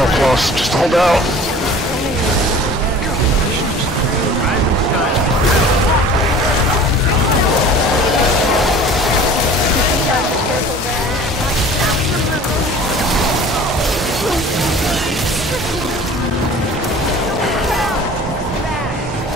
so close. Just hold out.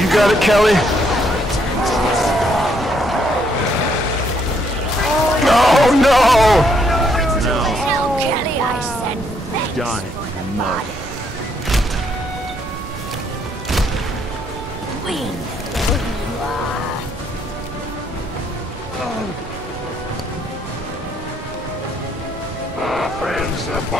You got it, Kelly. Oh no!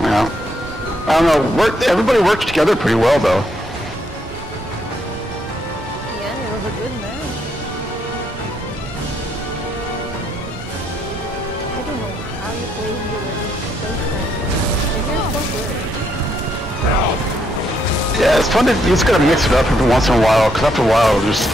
Yeah. I don't know. Work, everybody works together pretty well, though. Yeah, it was a good match. I don't know how you play healer so fast. Like, you're so good. Yeah, it's fun to. You just gotta mix it up every once in a while, because after a while it'll just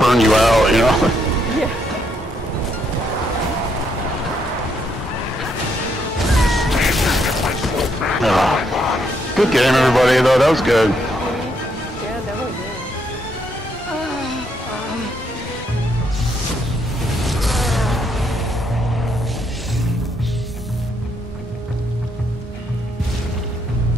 burn you out, you know? game, everybody, though. That was good.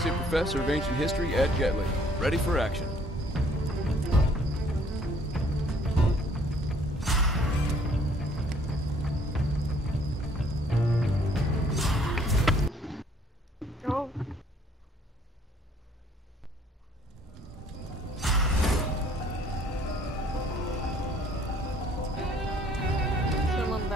Associate Professor of Ancient History, Ed Getley. Ready for action.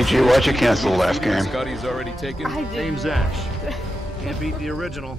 BG, why'd you cancel the last game? Scotty's already taken. I did. Name's Ash. Can't beat the original.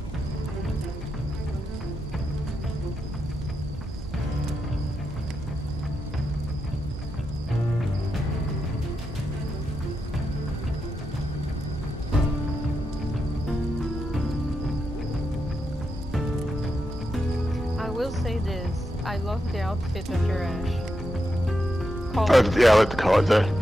I will say this. I love the outfit of your Ash. Call Oh, yeah, I like to call it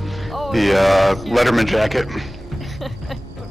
the, the it's uh. Letterman jacket. So.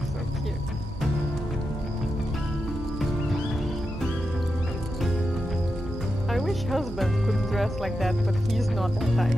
I wish husband could dress like that, but he's not that type.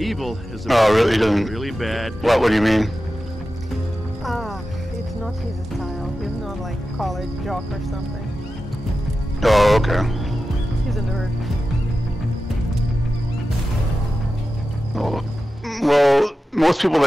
Evil is a Oh, really? Doesn't. really bad. What? What do you mean?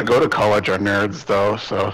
That go to college are nerds, though. So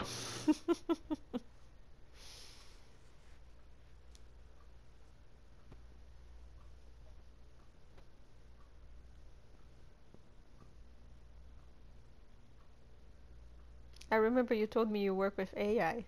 I remember you told me you work with AI.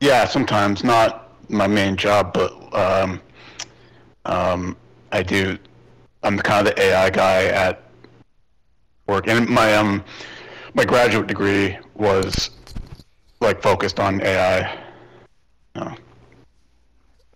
yeah, sometimes not my main job, but um, um, I do. I'm the kind of the AI guy at work, and my um, my graduate degree was like focused on AI. Oh.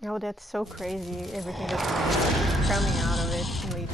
Oh, that's so crazy. Everything that's coming out of it lately.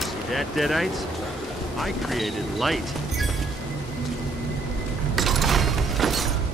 See that, Deadites? I created light.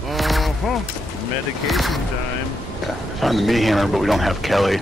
Uh-huh. Medication time. Yeah, I found the meat hammer, but we don't have Kelly.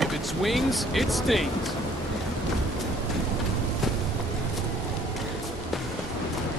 If it swings, it stings.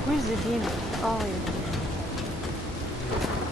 Where's the demon? Oh,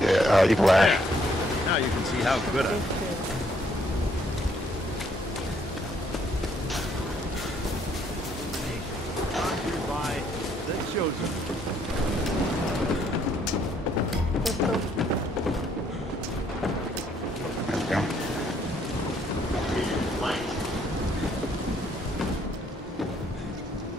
yeah. Yeah, uh, Evil Ash. Now you can see how good I This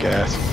gas.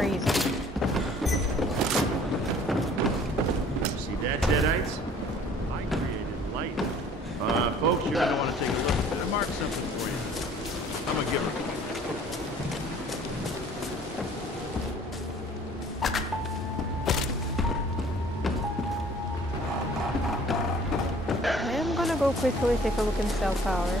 Take a look in cell tower.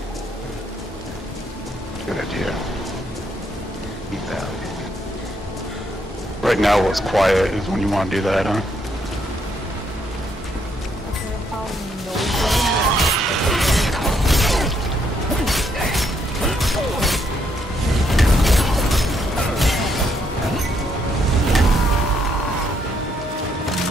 Good idea. That. Right now, what's quiet is when you want to do that, huh?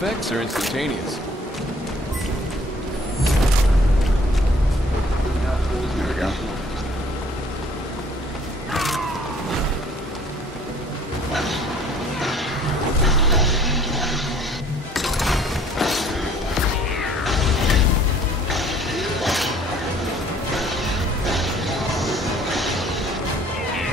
Effects are instantaneous.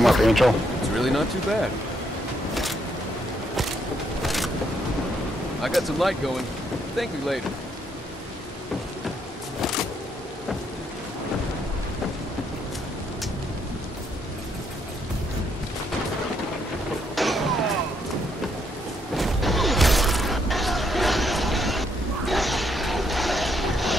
Come up, Angel. It's really not too bad. I got some light going. Thank you later.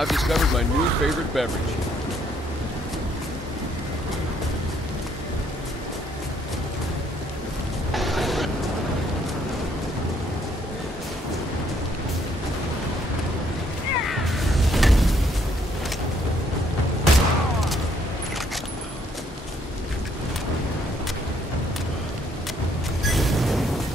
I've discovered my new favorite beverage.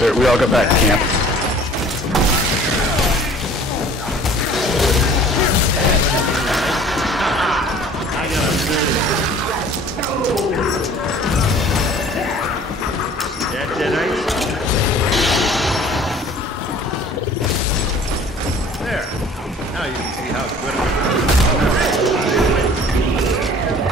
we all got back to camp.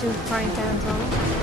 to find pans on.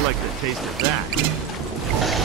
I like the taste of that.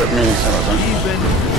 Except me. So I wasn't-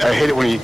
I hate it when you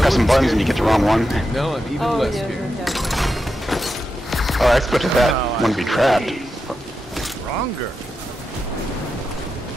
press some buttons and you get the wrong one. No, I'm even Oh, less yes, scared. yes, yes. Oh, I expected that one to be trapped. stronger.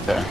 Yeah.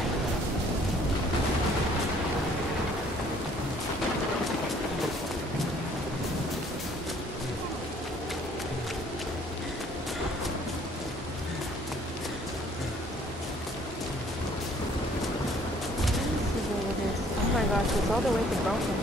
Let's see what it is. Oh my gosh, it's all the way to Broken.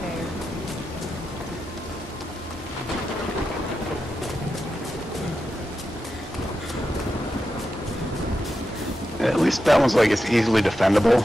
At least that one's like it's easily defendable.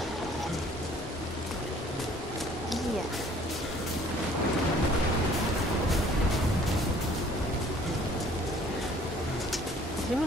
Yeah.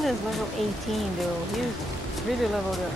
Is level 18 though. He's really leveled up.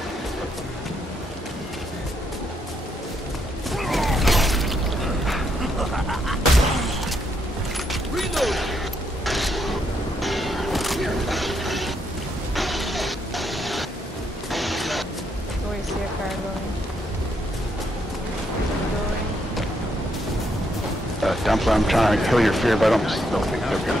Dumpler, I'm trying to kill your fear, but I don't still think they're gonna.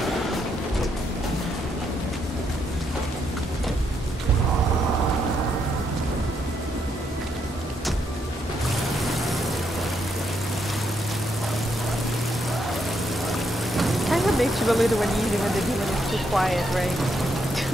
Kind of makes you a little uneasy when the demon is too quiet, right?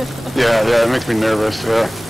Yeah, yeah, it makes me nervous. Yeah.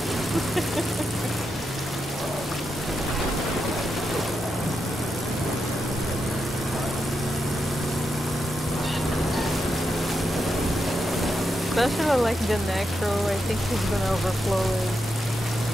Especially like the necro, I think he's gonna overflow it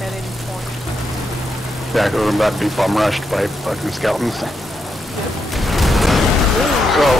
at any point. Yeah, because I'm about to be bum rushed by fucking skeletons. So,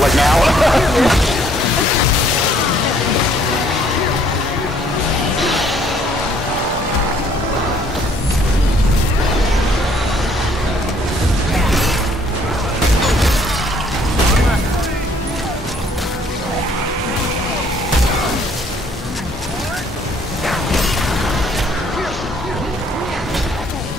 like now?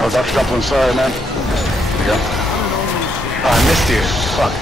Oh, Dr. Dumpling, sorry, man. There you go. Oh, I missed you. Fuck.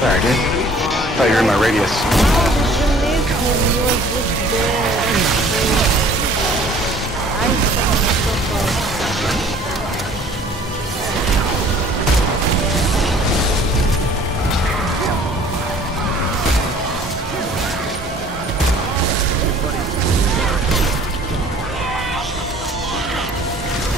Sorry, dude. thought you were in my radius.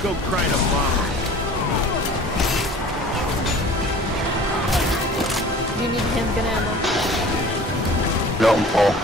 Go cry to mama. You need handgun ammo. No, I'm full.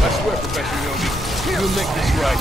I swear, Professor Yogi, you'll make this right.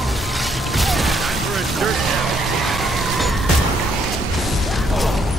Time for a dirt nap.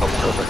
Oh, perfect.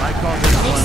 I call this one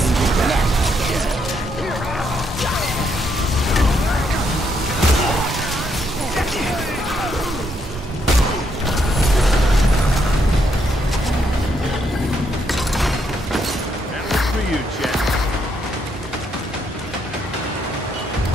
for you.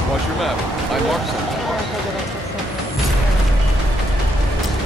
Watch your map. I marked something.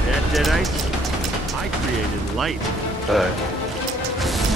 That deadites, I created light. Uh,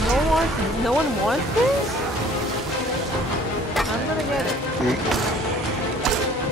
No one, no one wants this? I'm gonna get it.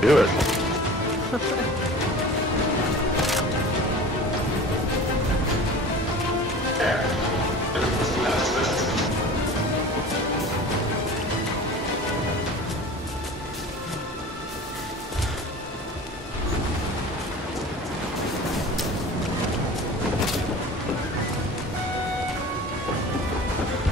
do it.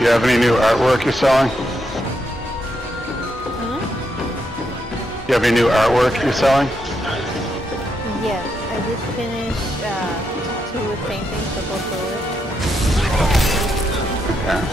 You have any new artwork you're selling? do You have any new artwork you're selling? Yes, I just finished uh, two paintings of. Yeah.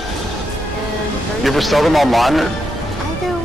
And You ever sell them online or? I do.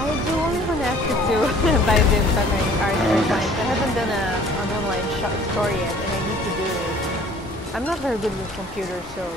I do only when asked to by them by my art Okay. clients. I haven't done a, an online shop store yet, and I need to do it. I'm not very good with computers, so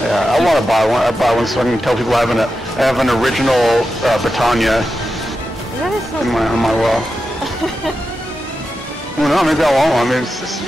Yeah, I want to buy one. I buy one so I can tell people I have an I have an original uh, Britannia that is so. in my on my wall. well, no, maybe I won't. I mean, it's just,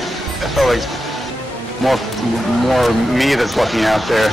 I felt like it's more more me that's looking out there.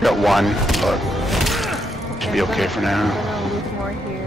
Got one, but should be okay for now.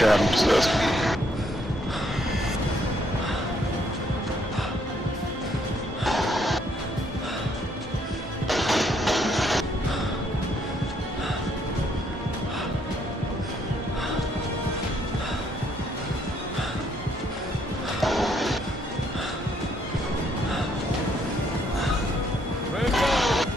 Happens to this.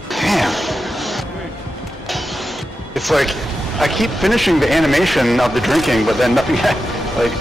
Damn. It's like I keep finishing the animation of the drinking, but then nothing, like,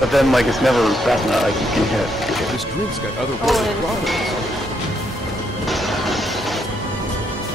but then like it's never fast enough. Like you can hit. This drink's got other Oh, it is. properties.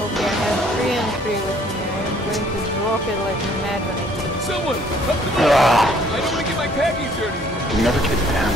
Okay, I have three and three with me. I am going to drop it like mad when I do. Someone, help them out! Ah, I don't want to get my khakis dirty. you never get down.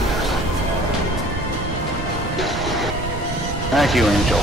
Thank you, Angel.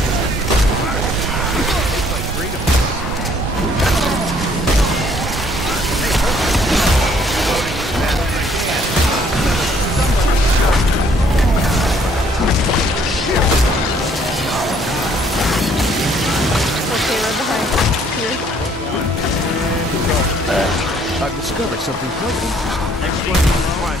I've discovered something quite interesting. Next one is mine.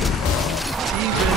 Even.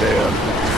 Damn.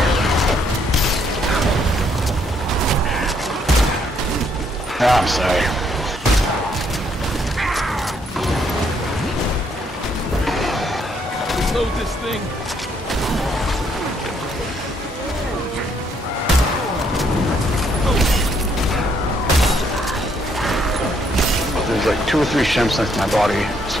Two or three Shemps next to my body, so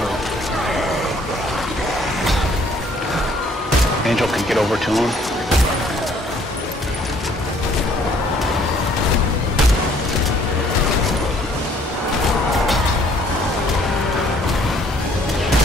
Angel can get over to him.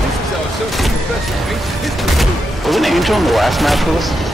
This is how Associate Professor of Ancient History do it. Wasn't Angel in the last match with us?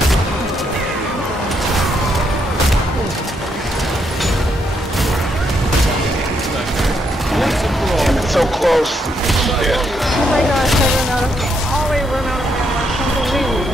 So close. Shit. Oh my gosh, I run out of. Oh, wait, run out of ammo. Unbelievable.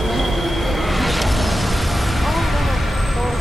Oh,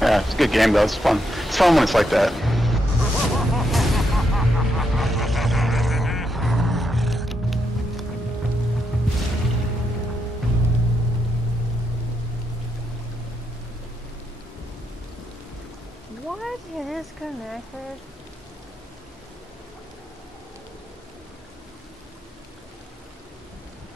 Yeah, it's a good game though. It's fun. It's fun when it's like that.